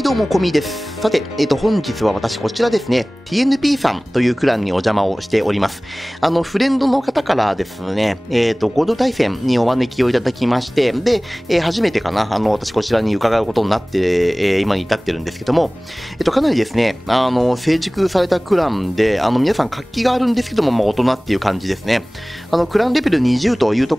はいどうも、コミです。さて、えっ、ー、と、本日は私、こちらですね、TNP さんというクランにお邪魔をしております。あの、フレンドの方からですね、えっ、ー、と、合同対戦にお招きをいただきまして、で、えー、初めてかな、あの、私、こちらに伺うことになって、えー、今に至ってるんですけども、えっ、と、かなりですね、あの、成熟されたクランで、あの、皆さん活気があるんですけども、まあ、大人っていう感じですね。あの、クランレベル20というと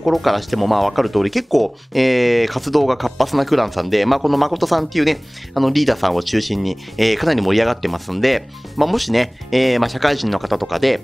ころからしても、まあ、わかる通り、結構、えー、活動が活発なクランさんで、まあ、この誠さんっていうね、あの、リーダーさんを中心に、えー、かなり盛り上がってますんで、まあ、もしね、えー、まあ、社会人の方とかで、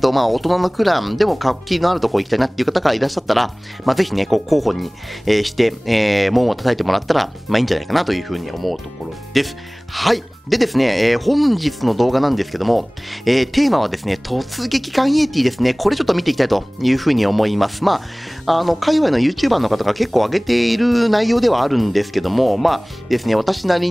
とまあ、大人のクランでも活気のあるところ行きたいなっていう方がいらっしゃったら、まあ、ぜひね、こう候補に、えー、して、えー、門を叩いてもらったら、まあ、いいんじゃないかなというふうに思うところです。はい。でですね、えー、本日の動画なんですけども、えー、テーマはですね、突撃艦エイティですね。これちょっと見ていきたいというふうに思います。まあ、あの、界隈の YouTuber の方が結構上げている内容ではあるんですけども、まあですね、私なり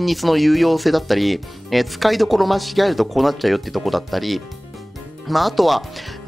にその有用性だったり、えー、使いどころ間違えるとこうなっちゃうよってとこだったり、まあ、あとは、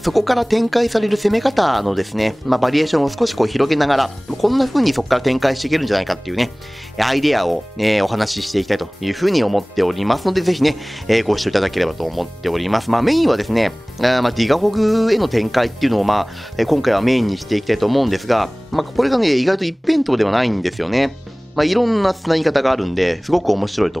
そこから展開される攻め方のですね、まあ、バリエーションを少しこう広げながら、こんな風にそこから展開していけるんじゃないかっていうね、アイデアを、ね、お話ししていきたいという風に思っておりますので、ぜひね、えー、ご視聴いただければと思っております。まあ、メインはですね、あまあ、ディガホグへの展開っていうのを、まあ、今回はメインにしていきたいと思うんですが、まあ、これがね、意外と一辺倒ではないんですよね。まあ、いろんな繋ぎ方があるんで、すごく面白いと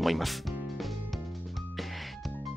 思います。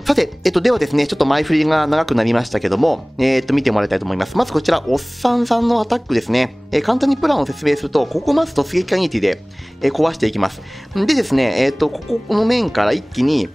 さて、えっと、ではですね、ちょっと前振りが長くなりましたけども、えっと、見てもらいたいと思います。まずこちら、おっさんさんのアタックですね。えー、簡単にプランを説明すると、ここまず突撃艦ニティで、えー、壊していきます。でですね、えっと、ここの面から一気に、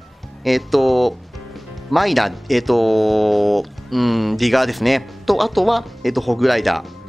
えっと、マイナー、えっと、うん、ディガーですね。と、あとは、えっと、ホグライダー。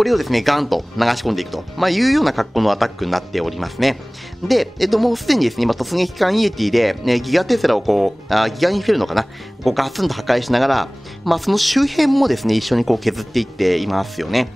これをですね、ガンと流し込んでいくと、まあ、いうような格好のアタックになっておりますね。で、えっと、もうすでにですね、今、突撃艦イエティで、ね、ギガテスラをこう、あギガインフェルノかな、こうガツンと破壊しながら、まあ、その周辺もですね、一緒にこう削っていっていますよね。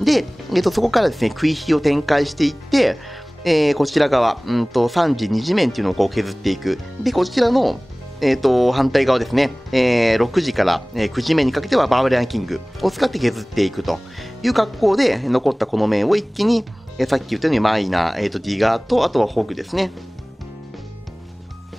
で、えっと、そこからですね、食い火を展開していって、えー、こちら側、うんと、3時、2時面っていうのをこう削っていく。で、こちらの、えーと、反対側ですね、えー、6時から、えー、9時目にかけてはバーバリアンキングを使って削っていくという格好で残ったこの面を一気に、えー、さっき言ったようにマイナー、えーと、ディガーとあとはホグですね。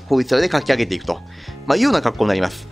こいつらで書き上げていくと、まあ、いうような格好になります。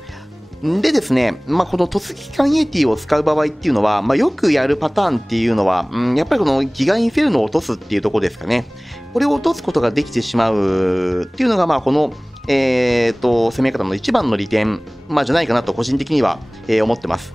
でですね、まあ、この突撃艦イエティを使う場合っていうのは、まあ、よくやるパターンっていうのは、うん、やっぱりこのギガインフェルノを落とすっていうところですかね。これを落とすことができてしまうっていうのが、まあ、このえーと、攻め方の一番の利点、まあ、じゃないかなと個人的には、えー、思ってます。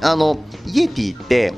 あのイエティって、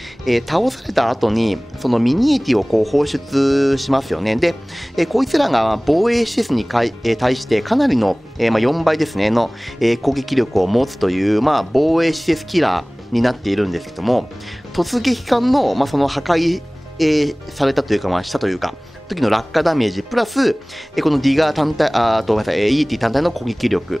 えー、倒された後にそのミニエティをこう放出しますよね。で、えー、こいつらが防衛施設にかい、えー、対してかなりの、えーまあ、4倍ですねの、えー、攻撃力を持つという、まあ、防衛施設キラーになっているんですけども突撃艦の,、まあその破壊、えー、されたというか、まあ、したというか時の落下ダメージ、プラス、えこのディガー単体、あとごめんなさい、イエティ単体の攻撃力、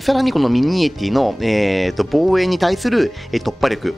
さらにこのミニエティの、えーと、防衛に対する、え突破力、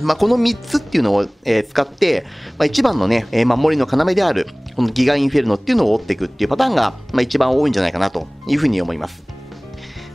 まあ、この3つっていうのを、え、使って、まあ、一番のね、え、守りの要である、このギガインフェルノっていうのを追っていくっていうパターンが、まあ、一番多いんじゃないかなというふうに思います。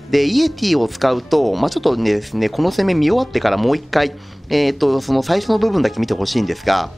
で、イエティを使うと、まあ、ちょっとですね、この攻め見終わってからもう一回、えっ、ー、と、その最初の部分だけ見てほしいんですが、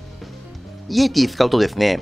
イエティ使うとですね、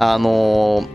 あのー、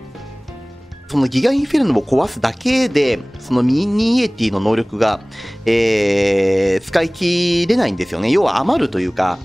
そのギガインフェルノを壊すだけで、そのミニエティの能力が、えー、使い切れないんですよね。要は余るというか、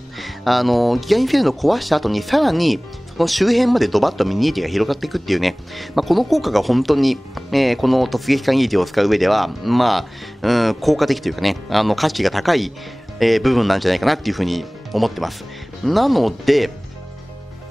あのー、ギガインフェルノを壊した後にさらに、その周辺までドバッとミニエティが広がっていくっていうね、まあ、この効果が本当に、えー、この突撃艦イエティを使う上では、まあ、うん、効果的というかね、あの価値が高い、えー、部分なんじゃないかなっていうふうに思ってます。なので、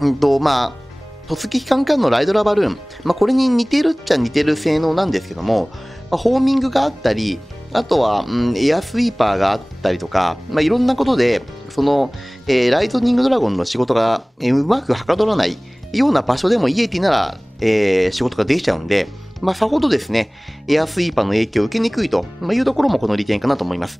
うんと、まあ、突撃艦間のライドラバルーン、まあ、これに似てるっちゃ似てる性能なんですけども、まあ、ホーミングがあったり、あとは、うん、エアスイーパーがあったりとか、まあ、いろんなことで、その、えー、ライトニングドラゴンの仕事が、えー、うまくはかどらないような場所でもイエティなら、えー、仕事ができちゃうんで、まあ、さほどですね、エアスイーパーの影響を受けにくいというところもこの利点かなと思います。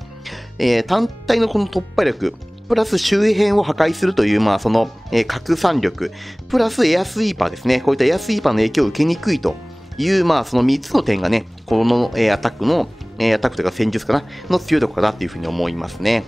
えー、単体のこの突破力、プラス周辺を破壊するという、まあ、その、えー、拡散力、プラスエアスイーパーですね。こういったエアスイーパーの影響を受けにくいという、まあ、その3つの点がね、この、えー、アタックの、えー、アタックというか戦術かな、の強いところかなというふうに思いますね。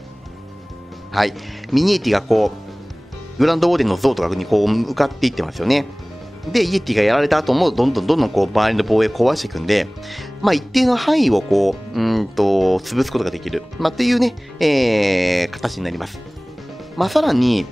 はい。ミニエティがこう、グランドオーデンの像とかにこう向かっていってますよね。で、イエティがやられた後も、どんどんどんどんこう、周りの防衛を壊していくんで、まあ、一定の範囲をこう、うんと、潰すことができる。まあ、っていうね、えー、形になります。まあ、さらに、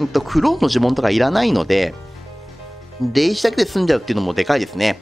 うんと、クローンの呪文とかいらないので、レイジだけで済んじゃうっていうのもでかいですね。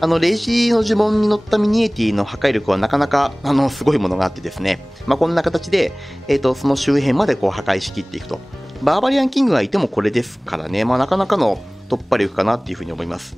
あの、レイジの呪文に乗ったミニエティの破壊力はなかなか、あの、すごいものがあってですね。まあ、こんな形で、えっ、ー、と、その周辺までこう破壊しきっていくと。バーバリアンキングがいてもこれですからね。まあ、なかなかの突破力かなっていうふうに思います。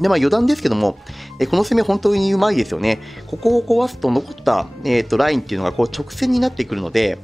で、まあ余談ですけども、えこの攻め本当にうまいですよね。ここを壊すと残った、えーと、ラインっていうのがこう直線になってくるので、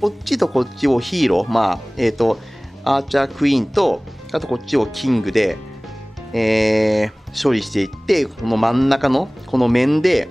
こっちとこっちをヒーロー、まあ、えっ、ー、と、アーチャークイーンと、あとこっちをキングで、えー、処理していって、この真ん中の、この面で、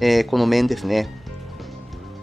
えー、この面ですね、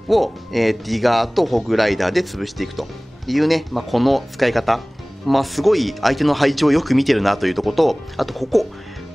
を、え、ディガーとホグライダーで潰していくというね、まあ、この使い方。まあ、すごい相手の配置をよく見てるなというところと、あとここ、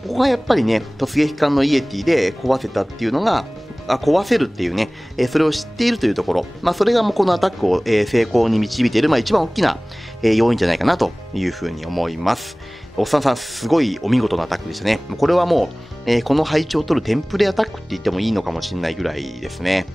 ここがやっぱりね、突撃艦のイエティで壊せたっていうのが、あ壊せるっていうね、えそれを知っているというところ、まあ、それがもうこのアタックを、え成功に導いている、まあ、一番大きな、え要因じゃないかなというふうに思います。おっさんさん、すごいお見事なアタックでしたね。これはもう、えこの配置を取るテンプレアタックって言ってもいいのかもしれないぐらいですね。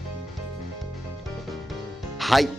はい。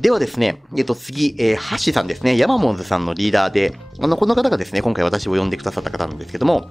ではですね、えっと、次、えー、ハッシーさんですね、ヤマモンズさんのリーダーで、あの、この方がですね、今回私を呼んでくださった方なんですけども、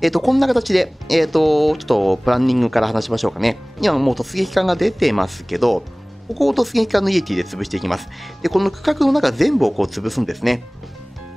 えっと、こんな形で、えっと、ちょっとプランニングから話しましょうかね。今もう突撃艦が出てますけど、ここを突撃艦のイエティで潰していきます。で、この区画の中全部をこう潰すんですね。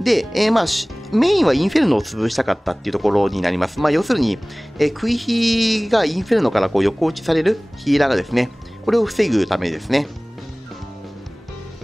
で、えー、まあ、メインはインフェルノを潰したかったっていうところになります。まあ、要するに、えー、クイヒがインフェルノからこう横打ちされるヒーラーがですね、これを防ぐためですね。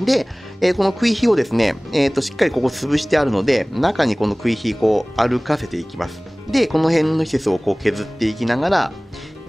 で、えー、この食い火をですね、えーと、しっかりここ潰してあるので、中にこの食い火こう歩かせていきます。で、この辺の施設をこう削っていきながら、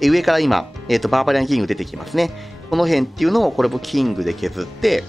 え上から今、えーと、バーバリアンキング出てきますね。この辺っていうのをこれもキングで削って、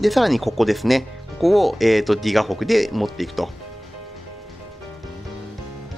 で、さらにここですね。ここを、えーと、ディガホクで持っていくと。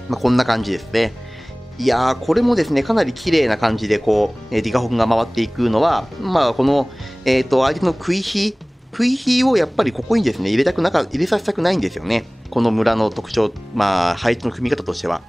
まあ、こんな感じですね。いやー、これもですね、かなり綺麗な感じで、こう、ディガホクが回っていくのは、まあ、この、えっ、ー、と、相手の食い火、食い火をやっぱりここにですね、入れたくなか、入れさせたくないんですよね。この村の特徴、まあ、配置の組み方としては。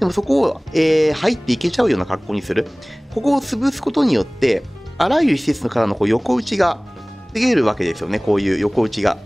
でもそこを、えー、入っていけちゃうような格好にする。ここを潰すことによって、あらゆる施設からのこう横打ちが防げるわけですよね、こういう横打ちが。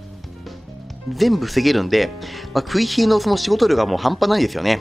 全部防げるんで、まあ、食い火のその仕事量がもう半端ないですよね。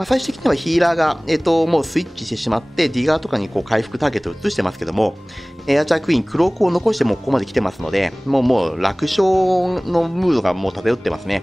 まあ、最終的にはヒーラーが、えっ、ー、と、もうスイッチしてしまって、ディガーとかにこう回復ターゲットを移してますけども、エアチャークイーン、クロークを残してもここまで来てますので、もうもう楽勝のムードがもう漂ってますね。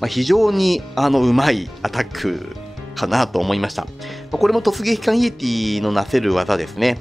まあ、非常にあのうまいアタックかなと思いました。これも突撃艦イエティのなせる技ですね。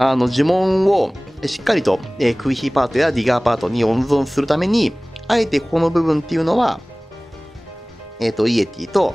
あの呪文をしっかりと、えー、クイヒーパートやディガーパートに温存するために、あえてこの部分っていうのは、えっ、ー、と、イエティと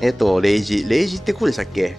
えっ、と、レイジ。レイジってこうでしたっけ？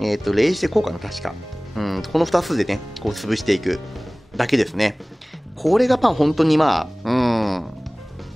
えっ、と、レイジってこうかな、確か。うん、この2つでね、こう潰していくだけですね。これがパン、本当にまあ、うん、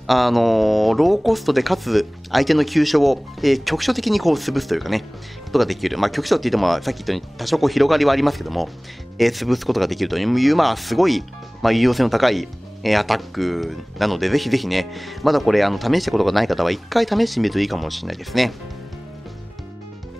あの、ローコストでかつ相手の急所を、えー、局所的にこう潰すというかね、ことができる。まあ、局所って言っても、さっき言ったように多少こう広がりはありますけども、えー、潰すことができるという、まあ、すごい、まあ、有用性の高いえアタックなので、ぜひぜひね、まだこれ、あの、試したことがない方は、一回試してみるといいかもしれないですね。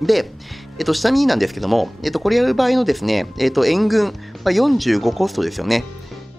で、えっと、下見なんですけども、えっと、これやる場合のですね、えっと、援軍、まあ、45コストですよね。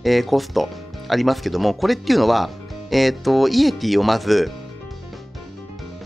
えー、コストありますけども、これっていうのは、えっと、イエティをまず、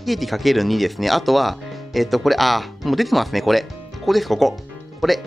イエティかける2ですね。あとは、えっと、これ、あ、もう出てますね、これ。ここです、ここ。これ。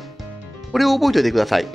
これを覚えておいてください。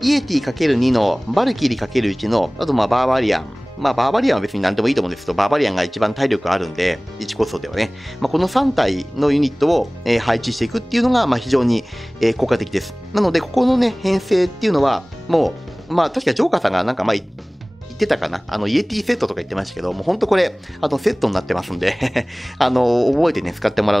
イエティ ×2 のバルキリ ×1 の、あとまあバーバリアン。まあバーバリアンは別に何でもいいと思うんですけど、バーバリアンが一番体力あるんで、1コストではね。まあ、この3体のユニットを、えー、配置していくっていうのが、まあ非常に、えー、効果的です。なので、ここのね、編成っていうのは、もう、まあ確かジョーカーさんがなんかまあ言ってたかな？あの、イエティセットとか言ってましたけど、もう本当これ、あの、セットになってますんで あの、覚えてね、使ってもら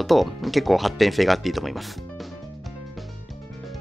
うと結構発展性があっていいと思います。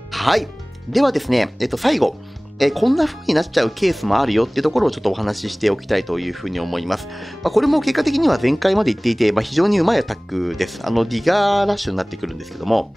はい。ではですね、えっと、最後、えこんな風になっちゃうケースもあるよっていうところをちょっとお話ししておきたいというふうに思います。まあ、これも結果的には前回まで言っていて、まあ、非常にうまいアタックです。あの、ディガーラッシュになってくるんですけども、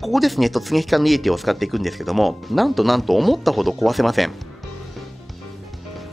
ここですね、突撃艦のイエティを使っていくんですけども、なんとなんと思ったほど壊せません。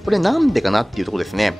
これなんでかなっていうところですね。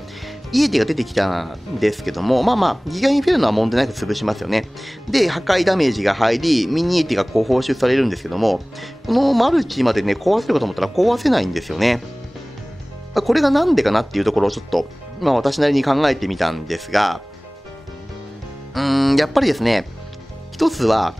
イエティが出てきたんですけども、まあまあ、ギガインフェルノは問題なく潰しますよね。で、破壊ダメージが入り、ミニエティがこう報酬されるんですけども、このマルチまでね、壊せるかと思ったら壊せないんですよね。これがなんでかなっていうところをちょっと、まあ私なりに考えてみたんですが、うーん、やっぱりですね、一つは、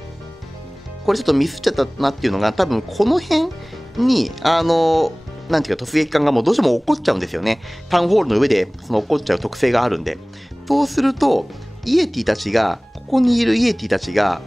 これちょっとミスっちゃったなっていうのが、多分この辺に、あの、なんていうか突撃艦がもうどうしても起こっちゃうんですよね。タウンホールの上でその起こっちゃう特性があるんで。そうすると、イエティたちが、ここにいるイエティたちが、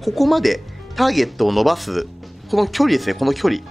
ここまでターゲットを伸ばす、この距離ですね、この距離。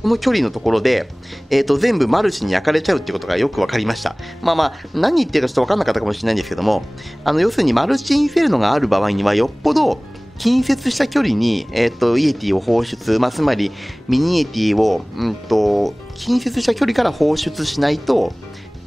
この距離のところで、えー、と全部マルチに焼かれちゃうってことがよく分かりました。まあまあ、何言ってるかちょっと分かんなかったかもしれないんですけども、あの要するにマルチインフェルノがある場合には、よっぽど近接した距離に、えーと、イエティを放出、まあ、つまりミニイエティを、うんと、近接した距離から放出しないと、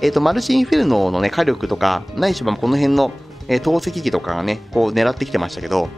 えーと、マルチインフェルノの、ね、火力とか、ないしはこの辺の、えー、投石機とかがね、こう狙ってきてましたけど、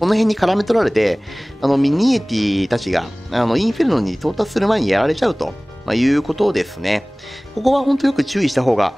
この辺に絡め取られて、あのミニエティたちがあのインフェルノに到達する前にやられちゃうと、まあ、いうことですね。ここは本当よく注意した方が、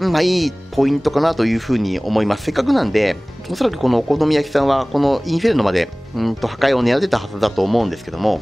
まあ、いいポイントかなというふうに思います。せっかくなんで、おそらくこのお好み焼きさんは、このインフェルノまでうんと破壊を狙ってたはずだと思うんですけども、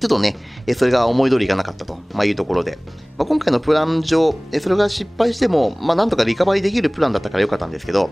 ちょっとね、それが思い通りいかなかったと、まいうところで、まあ、今回のプラン上、それが失敗しても、まあ、なんとかリカバリーできるプランだったからよかったんですけど、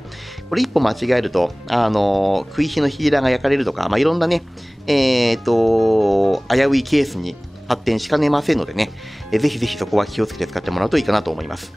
これ一歩間違えると、あのー、食い火のヒーラーが焼かれるとか、まあ、いろんなね、えっ、ー、と、危ういケースに発展しかねませんのでね、ぜひぜひそこは気をつけて使ってもらうといいかなと思います。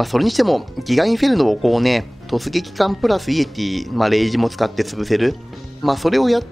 まあ、それにしても、ギガインフェルノをこうね、突撃艦プラスイエティ、まあ、レイジも使って潰せる。まあ、それをやっ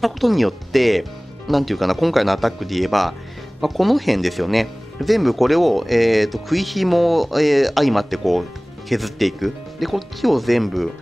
たことによって、なんていうかな、今回のアタックで言えば、まあ、この辺ですよね。全部これを、えーと、食い火も、えー、相まってこう削っていく。で、こっちを全部、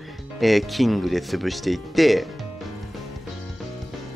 えー、キングで潰していって、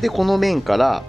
で、この面から、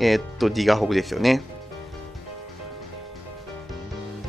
えー、っと、ディガホグですよね。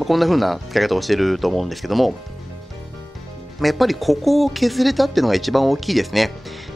まあ、こんな風な使い方をしてると思うんですけども、まあ、やっぱりここを削れたっていうのが一番大きいですね。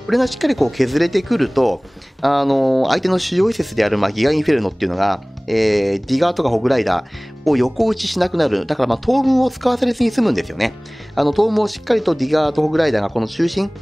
これがしっかりこう削れてくると、あのー、相手の主要施設である、まあ、ギガインフェルノっていうのが、えー、ディガーとかホグライダーを横打ちしなくなる。だから、まあ、トームを使わされずに済むんですよね。あの、トームをしっかりとディガーとホグライダーがこの中心、こ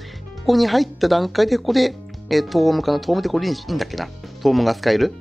こに入った段階で、ここで、えー、トームかな？トームってこれいいんだっけな？トームが使える？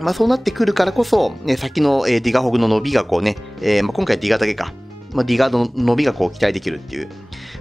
まあ、そうなってくるからこそ、ね、先の、えー、ディガホグの伸びがこうね、えー、まあ、今回ディガだけか、まあ、ディガの伸びがこう期待できるっていう、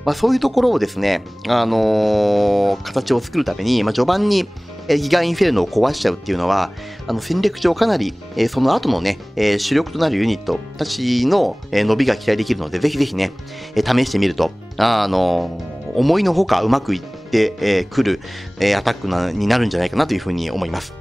まあ、そういうところをですね、あのー、形を作るために、まあ、序盤に、えギガインフェルノを壊しちゃうっていうのは、あの戦略上かなり、えー、その後のね、えー、主力となるユニットたちの、えー、伸びが期待できるので、ぜひぜひね、え、試してみると、あ、の、思いのほかうまくいって、えー、る、え、アタックなになるんじゃないかなというふうに思います。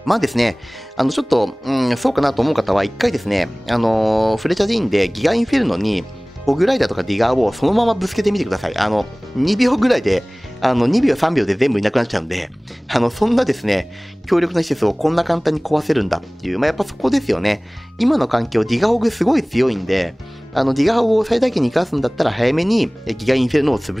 まあですね、あの、ちょっと、うん、そうかなと思う方は、一回ですね、あのー、フレチャディーンでギガインフェルノに、ホグライダーとかディガーをそのままぶつけてみてください。あの、2秒ぐらいで、あの、2秒3秒で全部いなくなっちゃうんで、あの、そんなですね、強力な施設をこんな簡単に壊せるんだっていう、まあ、やっぱそこですよね。今の環境、ディガホグすごい強いんで、あの、ディガホグを最大限に活かすんだったら早めにギガインフェルノを潰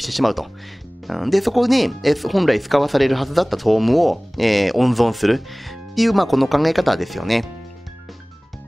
してしまうと。で、そこに、本来使わされるはずだったトームを、えー、温存する。っていう、まあ、この考え方ですよね。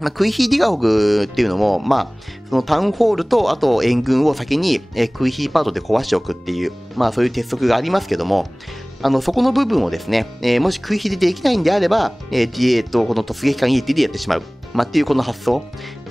まあ、クイヒーディガホグっていうのも、まあ、そのタウンホールと、あと援軍を先に、えクイヒーパートで壊しておくっていう、まあ、そういう鉄則がありますけども、あの、そこの部分をですね、えー、もしクイヒでできないんであれば、えー、えー、と、この突撃艦 ET でやってしまう。まあ、っていうこの発想、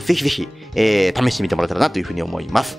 ぜひぜひ、えー、試してみてもらえたらなというふうに思います。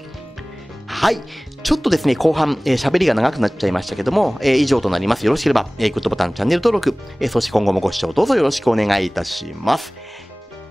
はい。ちょっとですね、後半、えー、喋りが長くなっちゃいましたけども、えー、以上となります。よろしければ、えー、グッドボタン、チャンネル登録、えー、そして今後もご視聴どうぞよろしくお願いいたします。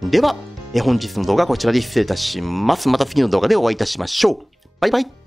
では、えー、本日の動画はこちらで失礼いたします。また次の動画でお会いいたしましょう。バイバイ。